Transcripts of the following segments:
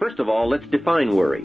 First of all, let's define worry.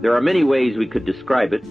There are many ways we could describe it.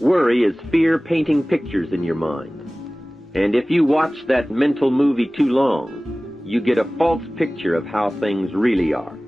Worry is fear painting pictures in your mind. And if you watch that mental movie too long, you get a false picture of how things really are.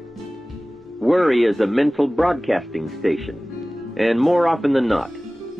Worry is a mental broadcasting station, and more often than not,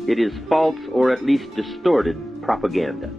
it is false or at least distorted propaganda.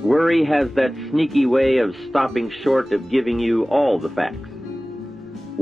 Worry has that sneaky way of stopping short of giving you all the facts.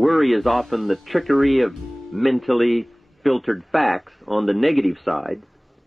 Worry is often the trickery of mentally filtered facts on the negative side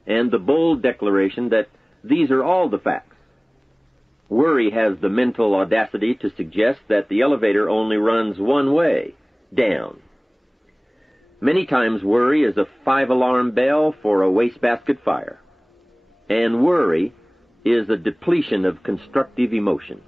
and the bold declaration that these are all the facts. Worry has the mental audacity to suggest that the elevator only runs one way, down. Many times worry is a five-alarm bell for a wastebasket fire. And worry is a depletion of constructive emotion.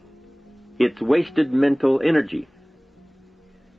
It's wasted mental energy.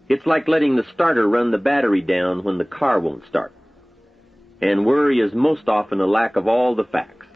It's like letting the starter run the battery down when the car won't start. And worry is most often a lack of all the facts,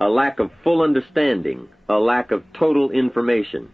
a lack of full understanding, a lack of total information,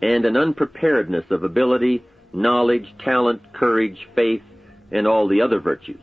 and an unpreparedness of ability, knowledge, talent, courage, faith, and all the other virtues.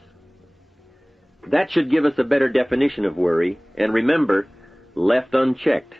That should give us a better definition of worry, and remember, left unchecked,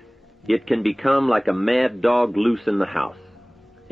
it can become like a mad dog loose in the house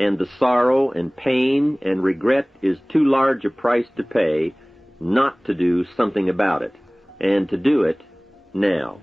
and the sorrow and pain and regret is too large a price to pay not to do something about it, and to do it now.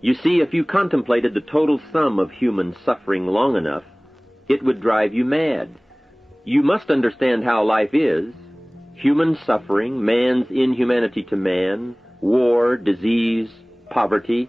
You see, if you contemplated the total sum of human suffering long enough, it would drive you mad. You must understand how life is. Human suffering, man's inhumanity to man, war, disease, poverty.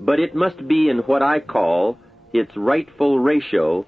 But it must be in what I call its rightful ratio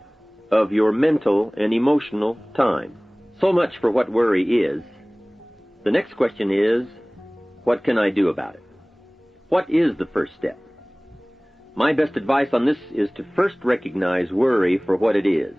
of your mental and emotional time. So much for what worry is. The next question is, what can I do about it? What is the first step? My best advice on this is to first recognize worry for what it is,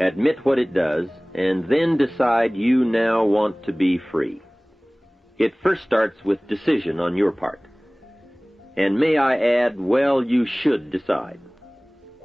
admit what it does, and then decide you now want to be free. It first starts with decision on your part. And may I add, well, you should decide.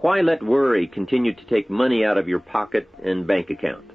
Why let worry continue to take money out of your pocket and bank account?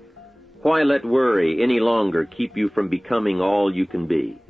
Why let worry any longer keep you from becoming all you can be?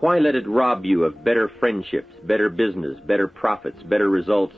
Why let it rob you of better friendships, better business, better profits, better results,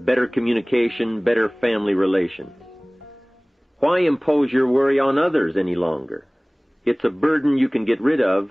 better communication, better family relations? Why impose your worry on others any longer? It's a burden you can get rid of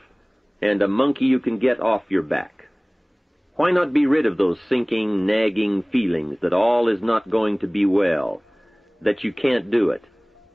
and a monkey you can get off your back. Why not be rid of those sinking, nagging feelings that all is not going to be well, that you can't do it,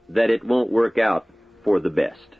that it won't work out for the best?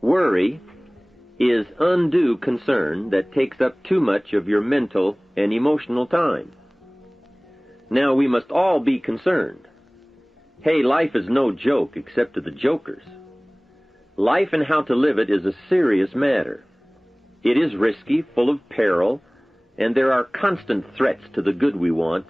Worry is undue concern that takes up too much of your mental and emotional time. Now we must all be concerned. Hey, life is no joke except to the jokers. Life and how to live it is a serious matter. It is risky, full of peril, and there are constant threats to the good we want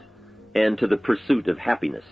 and to the pursuit of happiness.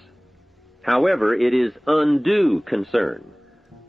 However, it is undue concern,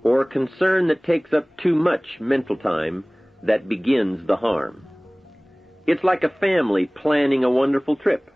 or concern that takes up too much mental time, that begins the harm. It's like a family planning a wonderful trip.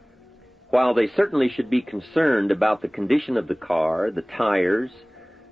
While they certainly should be concerned about the condition of the car, the tires,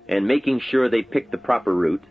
and making sure they pick the proper route,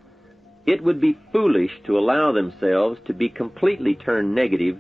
it would be foolish to allow themselves to be completely turned negative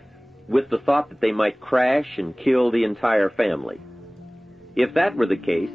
with the thought that they might crash and kill the entire family. If that were the case,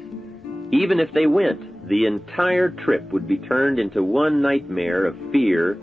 even if they went, the entire trip would be turned into one nightmare of fear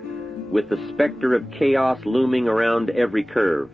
with the specter of chaos looming around every curve,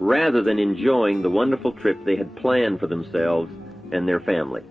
rather than enjoying the wonderful trip they had planned for themselves and their family.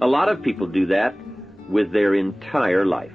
A lot of people do that with their entire life.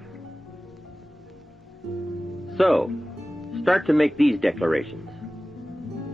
So, start to make these declarations.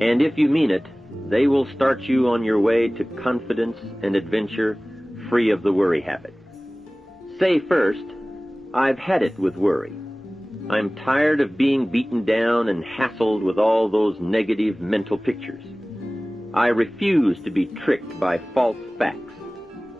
And if you mean it, they will start you on your way to confidence and adventure free of the worry habit. Say first, I've had it with worry. I'm tired of being beaten down and hassled with all those negative mental pictures. I refuse to be tricked by false facts.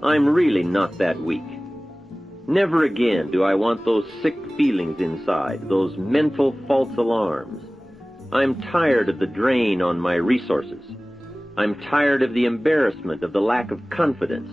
I'm really not that weak. Never again do I want those sick feelings inside, those mental false alarms, I'm tired of the drain on my resources. I'm tired of the embarrassment of the lack of confidence.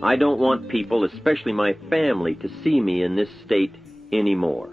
I don't want people, especially my family, to see me in this state anymore.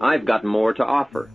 I've got more to offer.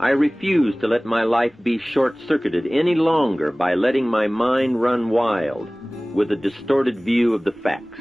I refuse to let my life be short-circuited any longer by letting my mind run wild with a distorted view of the facts,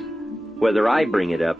whether I bring it up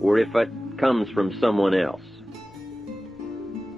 or if it comes from someone else.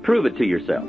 Prove it to yourself.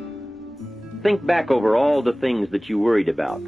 Think back over all the things that you worried about,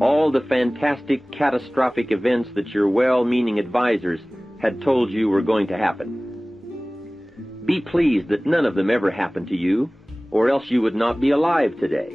all the fantastic, catastrophic events that your well-meaning advisors had told you were going to happen. Be pleased that none of them ever happened to you, or else you would not be alive today.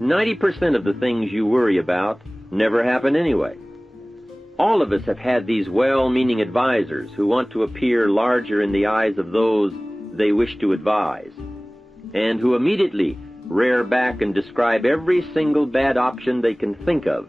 90% of the things you worry about never happen anyway. All of us have had these well-meaning advisors who want to appear larger in the eyes of those they wish to advise, and who immediately rear back and describe every single bad option they can think of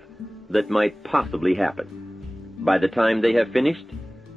that might possibly happen. By the time they have finished,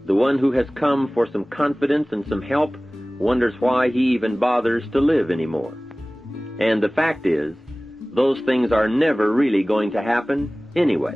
the one who has come for some confidence and some help wonders why he even bothers to live anymore. And the fact is, those things are never really going to happen anyway.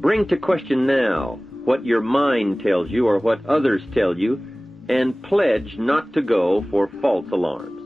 Bring to question now what your mind tells you or what others tell you, and pledge not to go for false alarms.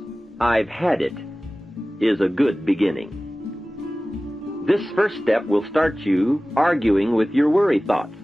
I've had it is a good beginning. This first step will start you arguing with your worry thoughts.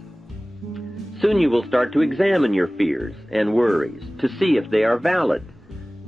Soon you will start to examine your fears and worries to see if they are valid,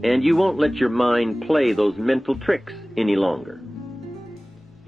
and you won't let your mind play those mental tricks any longer.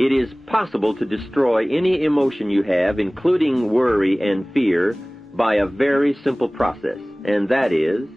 It is possible to destroy any emotion you have, including worry and fear, by a very simple process, and that is,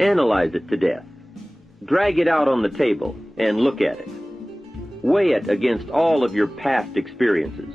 analyze it to death. Drag it out on the table and look at it. Weigh it against all of your past experiences.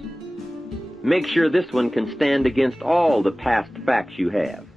Make sure this one can stand against all the past facts you have.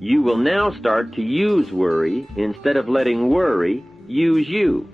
You will now start to use worry instead of letting worry use you.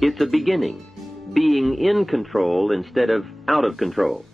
It's a beginning being in control instead of out of control.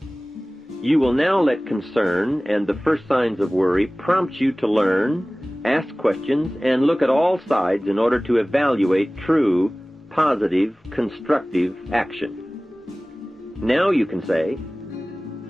You will now let concern and the first signs of worry prompt you to learn, ask questions, and look at all sides in order to evaluate true, positive, constructive action. Now you can say,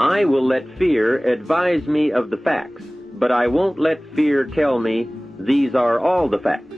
I will let fear advise me of the facts, but I won't let fear tell me these are all the facts.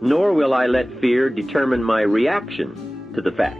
Nor will I let fear determine my reaction to the facts.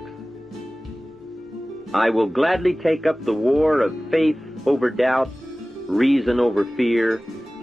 I will gladly take up the war of faith over doubt, reason over fear,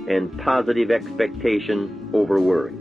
and positive expectation over worry.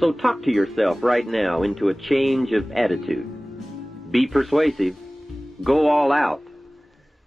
So talk to yourself right now into a change of attitude. Be persuasive. Go all out.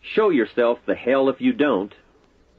Show yourself the hell if you don't,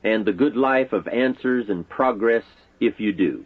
and the good life of answers and progress if you do.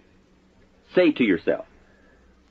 Say to yourself,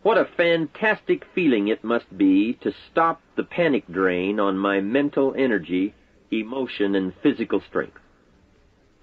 what a fantastic feeling it must be to stop the panic drain on my mental energy, emotion, and physical strength.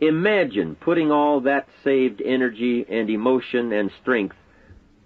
Imagine putting all that saved energy and emotion and strength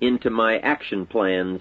into my action plans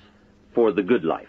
for the good life.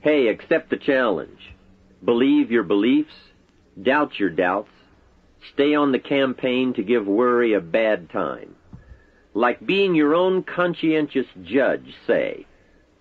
Hey, accept the challenge. Believe your beliefs, doubt your doubts, stay on the campaign to give worry a bad time like being your own conscientious judge, say,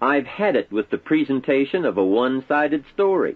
I've had it with the presentation of a one-sided story.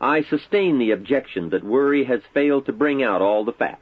I sustain the objection that worry has failed to bring out all the facts.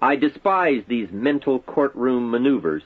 I despise these mental courtroom maneuvers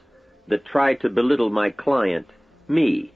that try to belittle my client, me.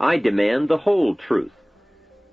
I demand the whole truth,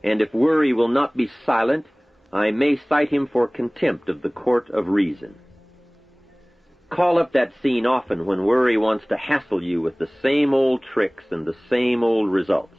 and if worry will not be silent, I may cite him for contempt of the court of reason. Call up that scene often when worry wants to hassle you with the same old tricks and the same old results.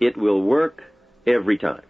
It will work every time.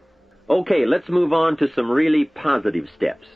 Okay, let's move on to some really positive steps.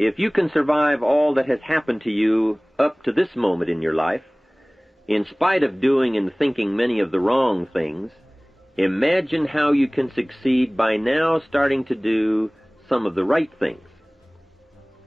If you can survive all that has happened to you up to this moment in your life, in spite of doing and thinking many of the wrong things, imagine how you can succeed by now starting to do some of the right things.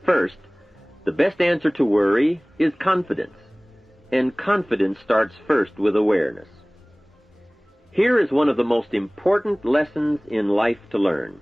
First, the best answer to worry is confidence, and confidence starts first with awareness. Here is one of the most important lessons in life to learn.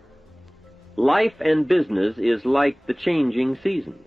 Life and business is like the changing seasons.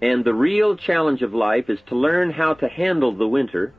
And the real challenge of life is to learn how to handle the winter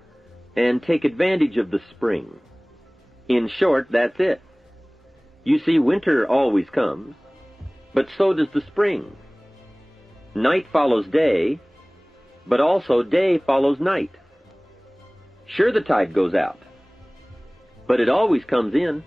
and take advantage of the spring. In short, that's it. You see, winter always comes, but so does the spring. Night follows day, but also day follows night. Sure, the tide goes out, but it always comes in.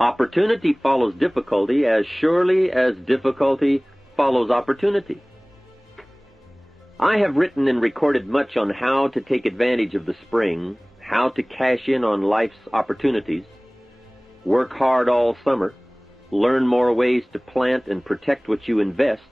Opportunity follows difficulty as surely as difficulty follows opportunity. I have written and recorded much on how to take advantage of the spring, how to cash in on life's opportunities, work hard all summer, learn more ways to plant and protect what you invest,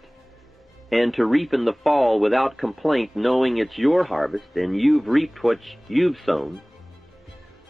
and to reap in the fall without complaint, knowing it's your harvest and you've reaped what you've sown.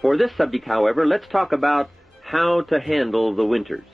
For this subject, however, let's talk about how to handle the winters.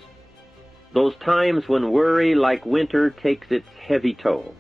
Those times when worry, like winter, takes its heavy toll.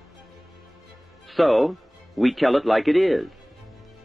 So, we tell it like it is.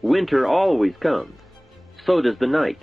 Winter always comes. So does the night.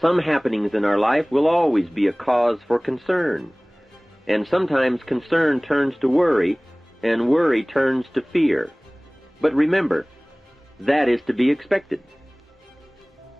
Some happenings in our life will always be a cause for concern. And sometimes concern turns to worry, and worry turns to fear. But remember, that is to be expected.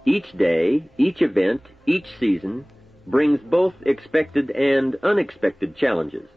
Each day, each event, each season brings both expected and unexpected challenges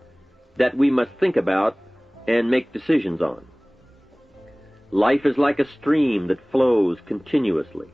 that we must think about and make decisions on. Life is like a stream that flows continuously.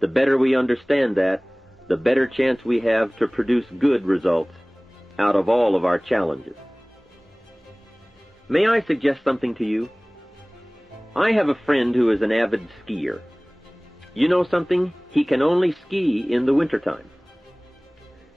The better we understand that, the better chance we have to produce good results out of all of our challenges. May I suggest something to you? I have a friend who is an avid skier. You know something? He can only ski in the wintertime.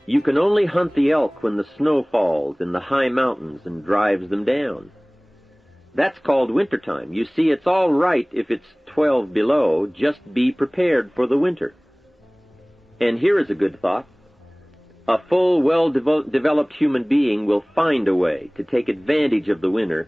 You can only hunt the elk when the snow falls in the high mountains and drives them down. That's called wintertime. You see, it's all right if it's 12 below. Just be prepared for the winter. And here is a good thought. A full, well-developed human being will find a way to take advantage of the winter,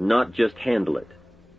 not just handle it.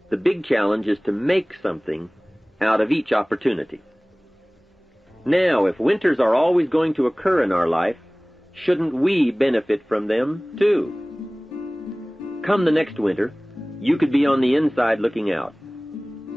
The big challenge is to make something out of each opportunity. Now, if winters are always going to occur in our life, shouldn't we benefit from them too? Come the next winter, you could be on the inside looking out,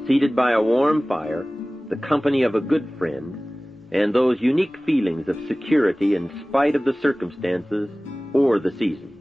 seated by a warm fire, the company of a good friend, and those unique feelings of security in spite of the circumstances or the season.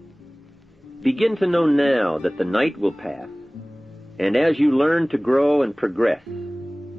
Begin to know now that the night will pass, and as you learn to grow and progress,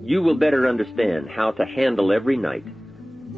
you will better understand how to handle every night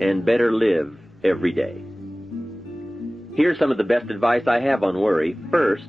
and better live every day. Here's some of the best advice I have on worry. First,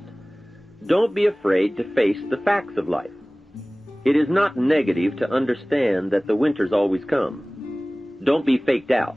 don't be afraid to face the facts of life. It is not negative to understand that the winters always come. Don't be faked out.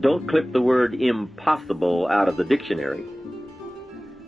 Don't clip the word impossible out of the dictionary.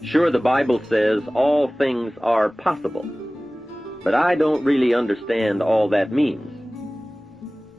Sure, the Bible says all things are possible, but I don't really understand all that means.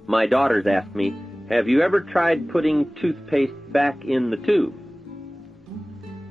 My daughters ask me, have you ever tried putting toothpaste back in the tube?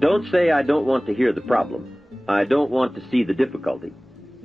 Don't say I don't want to hear the problem. I don't want to see the difficulty.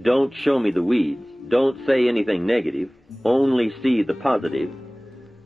Don't show me the weeds. Don't say anything negative. Only see the positive.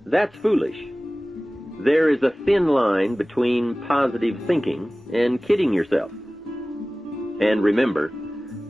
That's foolish. There is a thin line between positive thinking and kidding yourself. And remember,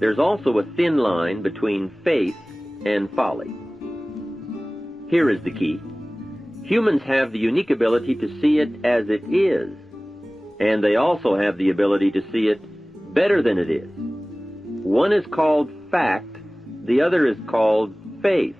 there's also a thin line between faith and folly. Here is the key. Humans have the unique ability to see it as it is, and they also have the ability to see it better than it is. One is called fact, the other is called faith.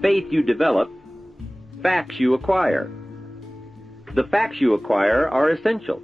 Faith you develop, facts you acquire. The facts you acquire are essential.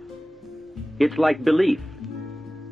It's like belief.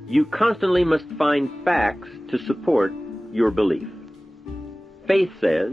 You constantly must find facts to support your belief. Faith says,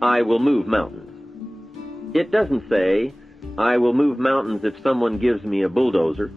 I will move mountains. It doesn't say, I will move mountains if someone gives me a bulldozer.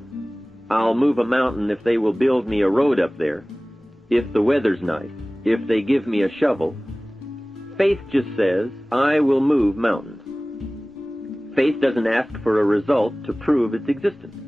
I'll move a mountain if they will build me a road up there, if the weather's nice, if they give me a shovel. Faith just says, I will move mountains. Faith doesn't ask for a result to prove its existence.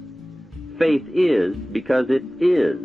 Faith is because it is.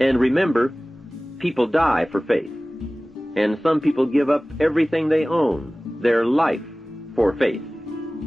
And remember, people die for faith. And some people give up everything they own, their life, for faith.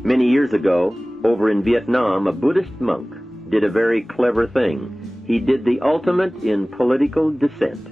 Many years ago, over in Vietnam, a Buddhist monk did a very clever thing. He did the ultimate in political dissent.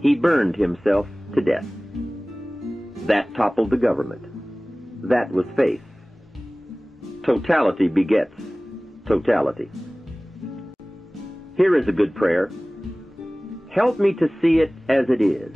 He burned himself to death. That toppled the government. That was faith. totality begets totality. Here is a good prayer. Help me to see it as it is,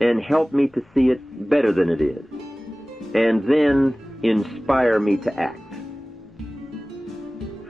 and help me to see it better than it is, and then inspire me to act.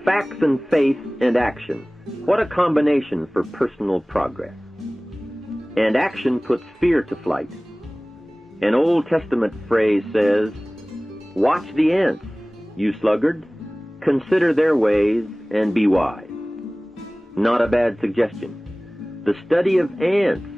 Facts and faith and action. What a combination for personal progress. And action puts fear to flight. An Old Testament phrase says, Watch the ants, you sluggard. Consider their ways and be wise. Not a bad suggestion. The study of ants.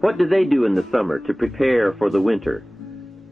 What do they do in the summer to prepare for the winter?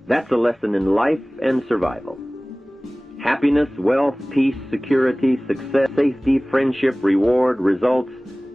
That's a lesson in life and survival. Happiness, wealth, peace, security, success, safety, friendship, reward, results,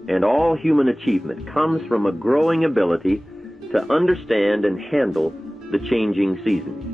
and all human achievement comes from a growing ability to understand and handle the changing seasons.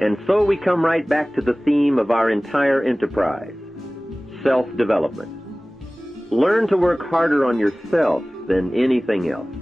And so we come right back to the theme of our entire enterprise, self-development. Learn to work harder on yourself than anything else.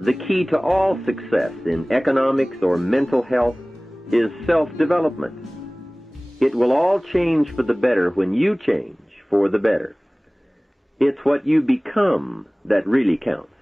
The key to all success in economics or mental health is self-development. It will all change for the better when you change for the better. It's what you become that really counts.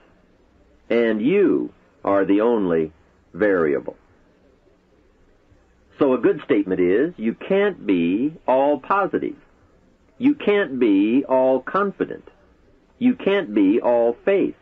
And you are the only variable. So a good statement is, you can't be all positive. You can't be all confident. You can't be all faith.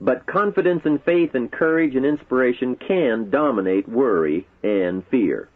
But confidence and faith and courage and inspiration can dominate worry and fear.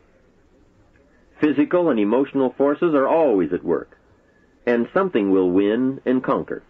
Physical and emotional forces are always at work, and something will win and conquer.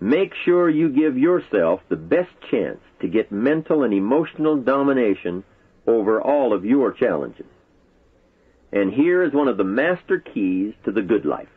Make sure you give yourself the best chance to get mental and emotional domination over all of your challenges. And here is one of the master keys to the good life.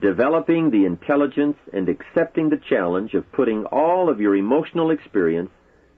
Developing the intelligence and accepting the challenge of putting all of your emotional experience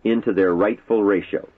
into their rightful ratio.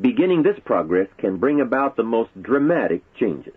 Beginning this progress can bring about the most dramatic changes.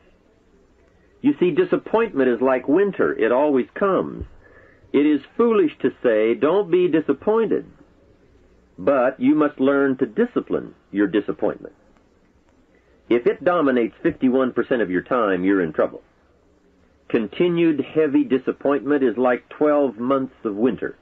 You see, disappointment is like winter. It always comes. It is foolish to say, don't be disappointed. But you must learn to discipline your disappointment. If it dominates 51% of your time, you're in trouble. Continued heavy disappointment is like 12 months of winter,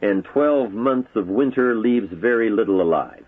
and 12 months of winter leaves very little alive.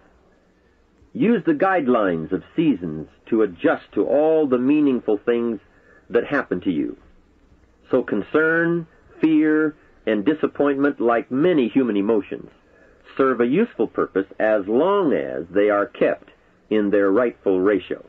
Use the guidelines of seasons to adjust to all the meaningful things that happen to you. So concern, fear, and disappointment, like many human emotions, serve a useful purpose as long as they are kept in their rightful ratio.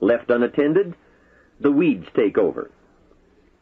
Left unattended, the weeds take over.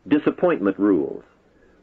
Disappointment rules.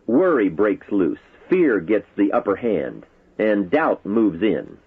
Worry breaks loose. Fear gets the upper hand, and doubt moves in.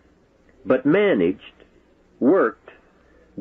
But managed, worked,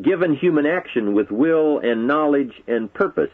given human action with will and knowledge and purpose,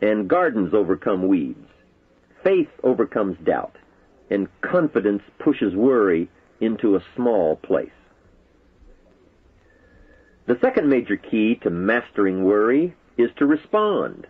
and gardens overcome weeds. Faith overcomes doubt, and confidence pushes worry into a small place. The second major key to mastering worry is to respond.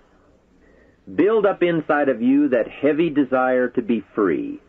Build up inside of you that heavy desire to be free,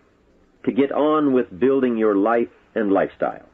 to get on with building your life and lifestyle.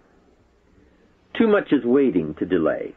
Too much is waiting to delay.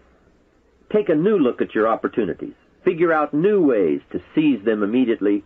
Take a new look at your opportunities. Figure out new ways to seize them immediately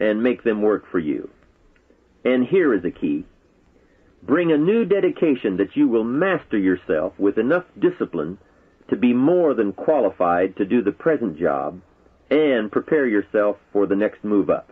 and make them work for you. And here is a key. Bring a new dedication that you will master yourself with enough discipline to be more than qualified to do the present job and prepare yourself for the next move up.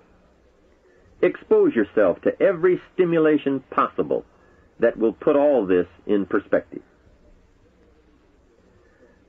Expose yourself to every stimulation possible that will put all this in perspective.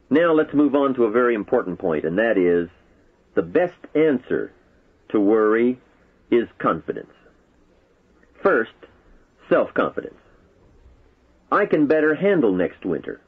Now let's move on to a very important point, and that is the best answer to worry is confidence. First, self-confidence. I can better handle next winter.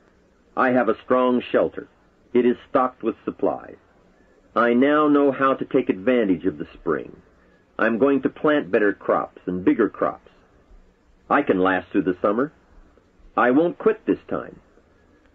I have a strong shelter. It is stocked with supplies. I now know how to take advantage of the spring. I'm going to plant better crops and bigger crops. I can last through the summer. I won't quit this time.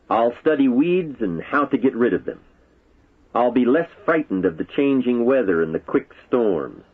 I'll study weeds and how to get rid of them. I'll be less frightened of the changing weather and the quick storms.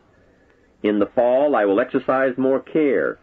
In the fall, I will exercise more care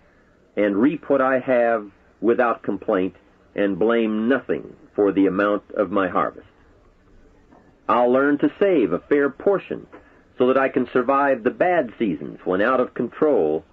and reap what I have without complaint and blame nothing for the amount of my harvest. I'll learn to save a fair portion so that I can survive the bad seasons when out of control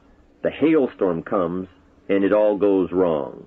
the hailstorm comes and it all goes wrong.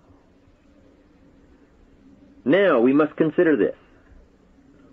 Now we must consider this.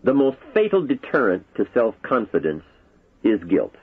The most fatal deterrent to self-confidence is guilt.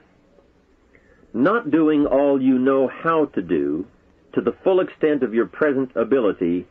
Not doing all you know how to do to the full extent of your present ability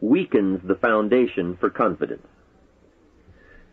weakens the foundation for confidence.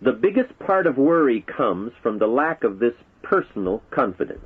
The biggest part of worry comes from the lack of this personal confidence.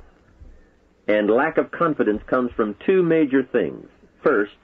And lack of confidence comes from two major things. First,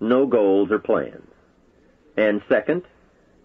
no goals or plans. And second,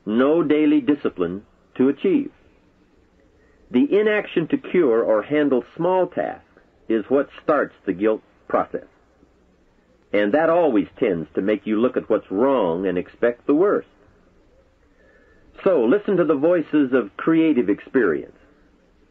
no daily discipline to achieve. The inaction to cure or handle small tasks is what starts the guilt process. And that always tends to make you look at what's wrong and expect the worst. So listen to the voices of creative experience.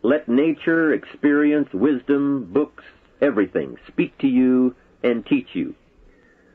Let nature, experience, wisdom, books, everything speak to you and teach you.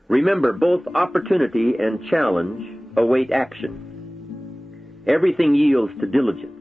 Remember, both opportunity and challenge await action. Everything yields to diligence.